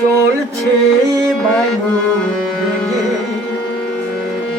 চলছে বায়ু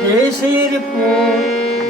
দেশের পর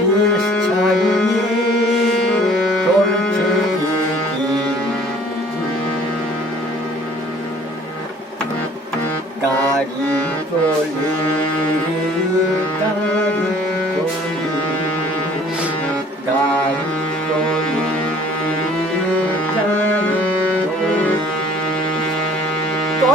দেশ ছাড়িয়ে চলছে গাড়ি চলে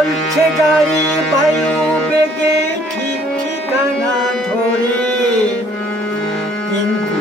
চলছে গাড়ি বায়ু বেগে ঠিক ঠিকানা ধরে। কিন্তু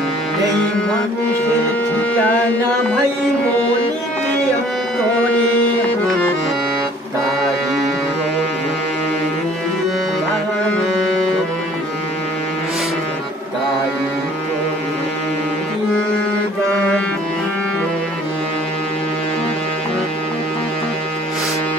এই মানুষের ঠিকানা ভাই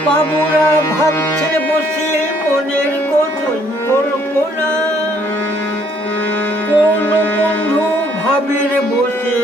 বাবুরা ভাবছে বসে মনের কল্পনা কোন বন্ধু ভাবের বসে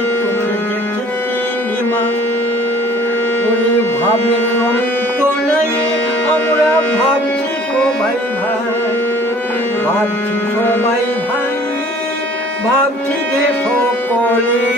ভাবের অন্ত নাই, আমরা ভাবছি সবাই ভাই। ভাবছি সবাই ভাই, ভাবছি যে সকলে।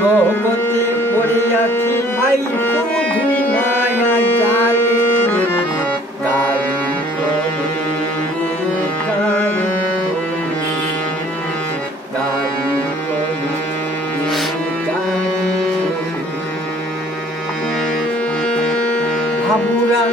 জগতে পড়ে আছি ভাই শুধুই চলে ভাবুরা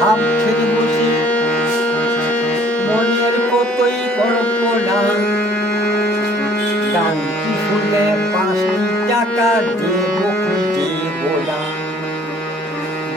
ভাবছেন বসে। মনের কতই কল্পনা। গানটি শুনে পাঁচটি টাকা দেব খুঁজে বোলা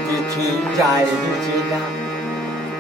দেখি যায় নিচে না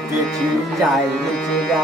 দেখি যায় নিচে না।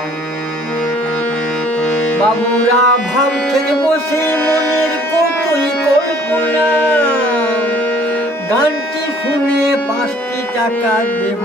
বাবুরা ভাবছেন বসে টাকা দেব।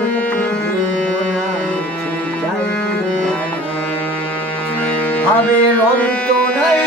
ভাবের অন্ত নাই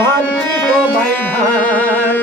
ভাবছি সবাই ভাই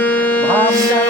ভাবনা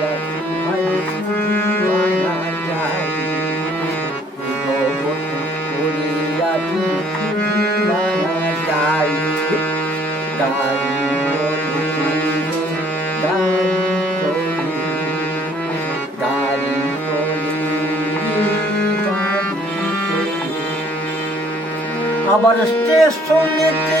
আবার স্টেশনেতে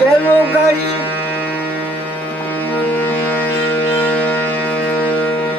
গেল গাড়ি।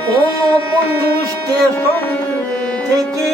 কোন বন্ধু স্টেশন থেকে,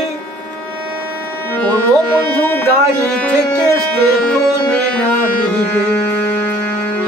কোন বন্ধু গাড়ি থেকে স্টেশনে নামিবে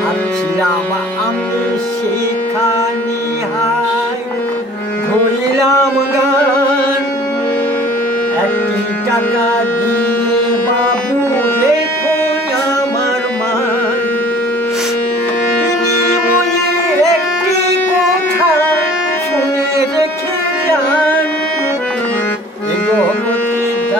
ভাবছিলাম আমি সেখানে হাই। ধরিলাম গান, একটি টাকা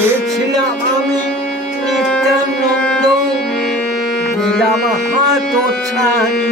এসেছিলাম আমি নিত্যানন্দ দিলাম হাত ছানি,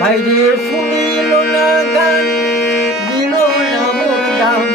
বাইরে শুনিল না গান, দিল না দাম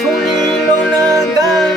শুনিল না গান,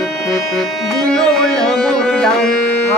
দিল না মোর দাম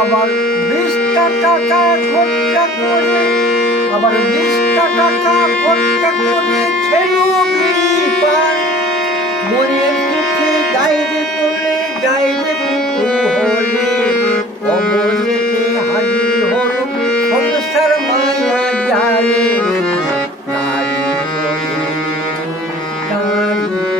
আবার বিশটা টাকা খরচা করে, আবার টাকা খরচা করে